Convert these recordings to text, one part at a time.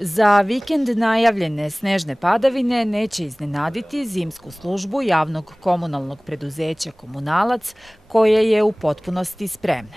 Za vikend najavljene snežne padavine neće iznenaditi zimsku službu javnog komunalnog preduzeća Komunalac, koja je u potpunosti spremna.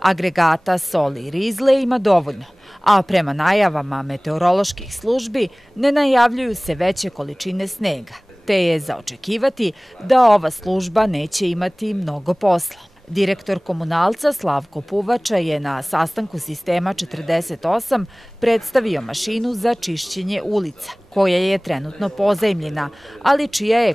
Agregata soli i rizle ima dovoljno, a prema najavama meteoroloških službi ne najavljuju se veće količine snega, te je zaočekivati da ova služba neće imati mnogo posla. Direktor komunalca Slavko Puvača je na sastanku sistema 48 predstavio mašinu za čišćenje ulica, koja je trenutno pozajemljena, ali čija je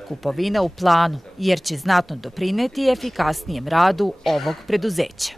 kupovina u planu, jer će znatno doprineti efikasnijem radu ovog preduzeća.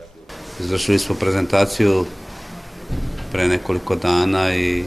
Izvršili smo prezentaciju pre nekoliko dana i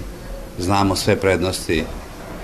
znamo sve prednosti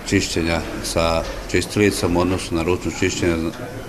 čišćenja sa čistilicom, odnosno na ručno čišćenje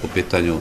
u pitanju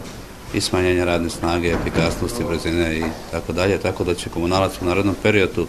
i smanjenja radne snage, efikasnosti, brzine i tako dalje, tako da će komunalac u narodnom periodu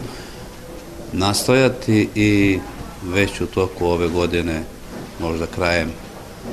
nastojati i već u toku ove godine, možda krajem,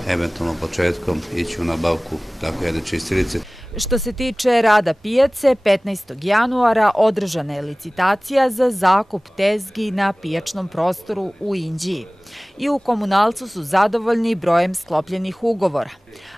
eventualno početkom, ići u nabavku tako jedne čistilice. Što se tiče rada pijace, 15. januara održana je licitacija za zakup tezgi na pijačnom prostoru u Inđiji. I u komunalcu su zadovoljni brojem sklopljenih ugovora.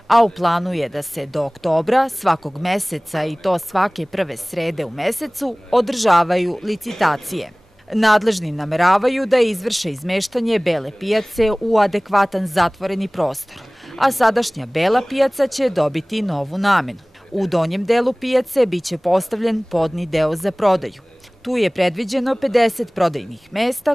A u planu je da se do oktobra svakog meseca i to svake prve srede u mesecu održavaju licitacije. Nadležni nameravaju da izvrše izmeštanje bele pijace u adekvatan zatvoreni prostor, a sadašnja bela pijaca će dobiti novu namenu. U donjem delu pijace biće postavljen podni deo za prodaju. Tu je predviđeno 50 prodajnih mesta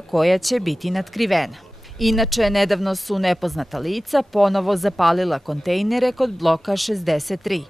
koja će biti nadkrivena. Inače, nedavno su nepoznata lica ponovo zapalila kontejnere kod bloka 63,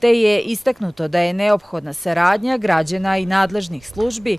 te je istaknuto da je neophodna saradnja građana i nadležnih službi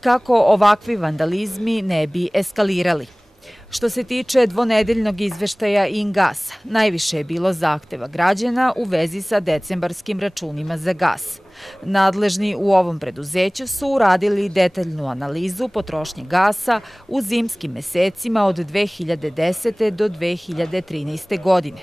kako ovakvi vandalizmi ne bi eskalirali. Što se tiče dvonedeljnog izveštaja Ingas, najviše je bilo zahteva građana u vezi sa decembarskim računima za gas. Nadležni u ovom preduzeću su uradili detaljnu analizu potrošnje gasa u zimskim mesecima od 2010. do 2013. godine,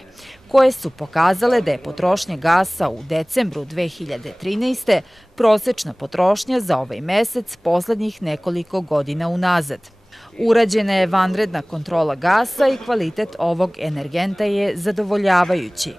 koje su pokazale da je potrošnja gasa u decembru 2013. prosečna potrošnja za ovaj mesec poslednjih nekoliko godina unazad. Urađena je vanredna kontrola gasa i kvalitet ovog energenta je zadovoljavajući.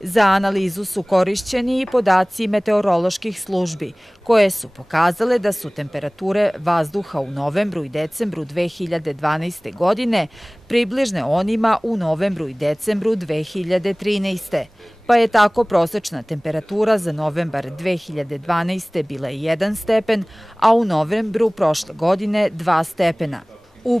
Za analizu su korišćeni i podaci meteoroloških službi, koje su pokazale da su temperature vazduha u novembru i decembru 2012. godine približne onima u novembru i decembru 2013. Pa je tako prosečna temperatura za novembar 2012. bila 1 stepen, a u novembru prošle godine 2 stepena. U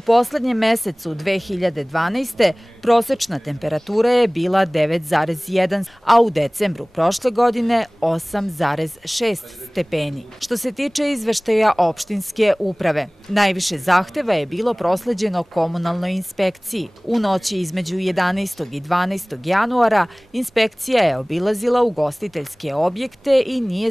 poslednjem mesecu 2012. prosečna temperatura je bila 9,1, a u decembru prošle godine 8,6 stepeni. Što se tiče izveštaja opštinske uprave, najviše zahteva je bilo prosleđeno komunalnoj inspekciji. U noći između 11. i 12. januara inspekcija je obilazila ugostiteljske objekte i nije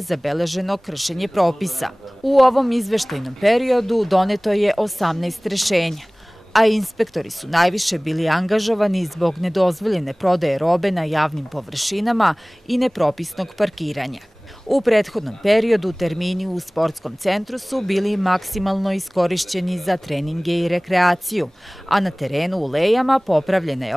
zabeleženo kršenje propisa. U ovom izveštajnom periodu doneto je 18 rešenja rešenja, a inspektori su najviše bili angažovani zbog nedozvoljene prodaje robe na javnim površinama i nepropisnog parkiranja. U prethodnom periodu termini u sportskom centru su bili maksimalno iskorišćeni za treninge i rekreaciju, a na terenu u Lejama popravljena je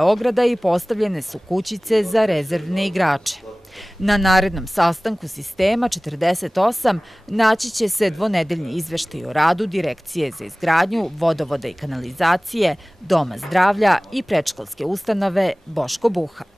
ograda i postavljene su kućice za rezervne igrače. Na narednom sastanku sistema 48 naći će se dvonedeljni izveštaj o radu Direkcije za izgradnju vodovoda i kanalizacije, Doma zdravlja i predškolske ustanove Boško Buha.